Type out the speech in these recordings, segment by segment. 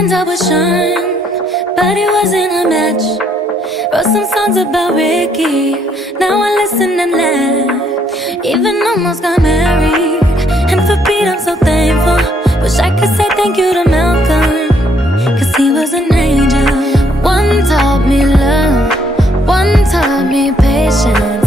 and I was shine But it wasn't a match. Wrote some songs about Ricky Now I listen and laugh. Even almost got married And for Pete I'm so thankful. Wish I could say thank you to Malcolm Cause he was an angel. One taught me love One taught me patience.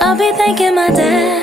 I'll be thanking my dad.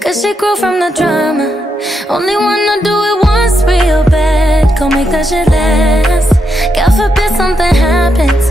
Cause she grew from the drama. Only wanna do it once real bad. Gonna make that shit last. God forbid something happens.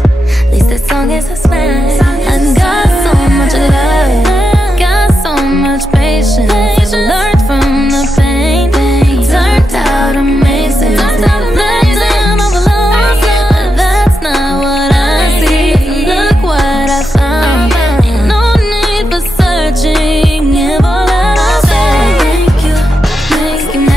At least this song is a smash.